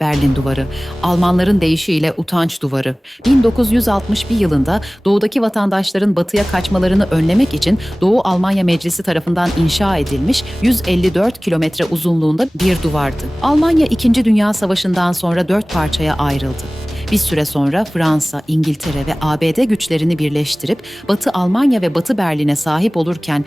Berlin Duvarı, Almanların deyişiyle utanç duvarı. 1961 yılında doğudaki vatandaşların batıya kaçmalarını önlemek için Doğu Almanya Meclisi tarafından inşa edilmiş 154 kilometre uzunluğunda bir duvardı. Almanya 2. Dünya Savaşı'ndan sonra dört parçaya ayrıldı. Bir süre sonra Fransa, İngiltere ve ABD güçlerini birleştirip Batı Almanya ve Batı Berlin'e sahip olurken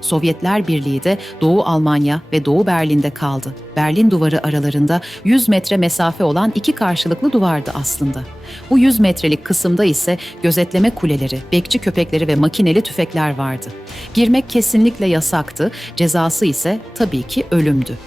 Sovyetler Birliği de Doğu Almanya ve Doğu Berlin'de kaldı. Berlin duvarı aralarında 100 metre mesafe olan iki karşılıklı duvardı aslında. Bu 100 metrelik kısımda ise gözetleme kuleleri, bekçi köpekleri ve makineli tüfekler vardı. Girmek kesinlikle yasaktı, cezası ise tabii ki ölümdü.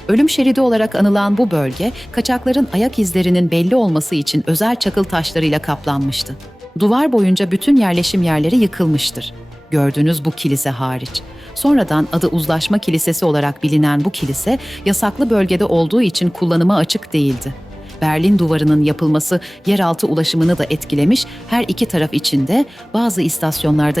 Ölüm şeridi olarak anılan bu bölge, kaçakların ayak izlerinin belli olması için özel çakıl taşlarıyla kaplanmıştı. Duvar boyunca bütün yerleşim yerleri yıkılmıştır. Gördüğünüz bu kilise hariç. Sonradan adı Uzlaşma Kilisesi olarak bilinen bu kilise, yasaklı bölgede olduğu için kullanıma açık değildi. Berlin duvarının yapılması yeraltı ulaşımını da etkilemiş, her iki taraf içinde bazı istasyonlarda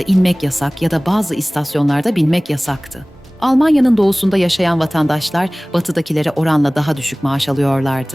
inmek yasak ya da bazı istasyonlarda binmek yasaktı. Almanya'nın doğusunda yaşayan vatandaşlar batıdakilere oranla daha düşük maaş alıyorlardı.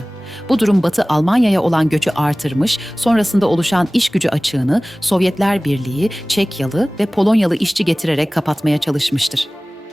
Bu durum Batı Almanya'ya olan göçü artırmış, sonrasında oluşan iş gücü açığını Sovyetler Birliği, Çekyalı ve Polonyalı işçi getirerek kapatmaya çalışmıştır.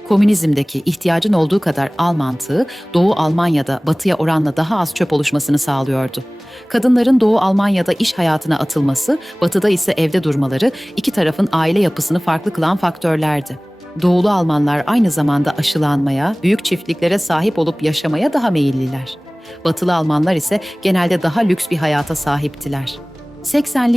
Komünizmdeki ihtiyacın olduğu kadar al mantığı Doğu Almanya'da batıya oranla daha az çöp oluşmasını sağlıyordu. Kadınların Doğu Almanya'da iş hayatına atılması, batıda ise evde durmaları iki tarafın aile yapısını farklı kılan faktörlerdi. Doğulu Almanlar aynı zamanda aşılanmaya, büyük çiftliklere sahip olup yaşamaya daha meyilliler. Batılı Almanlar ise genelde daha lüks bir hayata sahiptiler. 80'li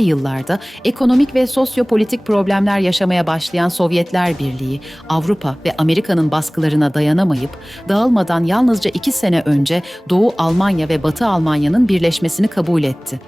yıllarda ekonomik ve sosyopolitik problemler yaşamaya başlayan Sovyetler Birliği, Avrupa ve Amerika'nın baskılarına dayanamayıp dağılmadan yalnızca iki sene önce Doğu Almanya ve Batı Almanya'nın birleşmesini kabul etti.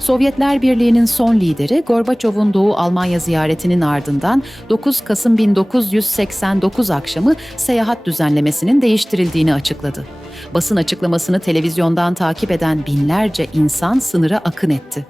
Sovyetler Birliği'nin son lideri Gorbaçov'un Doğu Almanya ziyaretinin ardından 9 Kasım 1989 akşamı seyahat düzenlemesinin değiştirildiğini açıkladı. Basın açıklamasını televizyondan takip eden binlerce insan sınıra akın etti.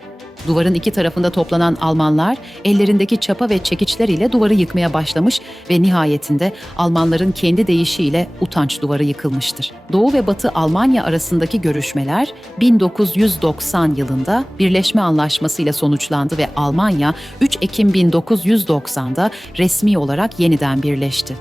Duvarın iki tarafında toplanan Almanlar ellerindeki çapa ve çekiçler ile duvarı yıkmaya başlamış ve nihayetinde Almanların kendi deyişiyle utanç duvarı yıkılmıştır. Doğu ve Batı Almanya arasındaki görüşmeler 1990 yılında Birleşme Anlaşması ile sonuçlandı ve Almanya 3 Ekim 1990'da resmi olarak yeniden birleşti.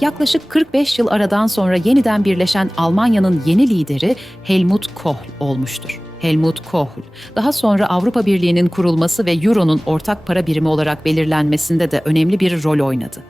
Yaklaşık 45 yıl aradan sonra yeniden birleşen Almanya'nın yeni lideri Helmut Kohl olmuştur. Helmut Kohl, daha sonra Avrupa Birliği'nin kurulması ve Euro'nun ortak para birimi olarak belirlenmesinde de önemli bir rol oynadı.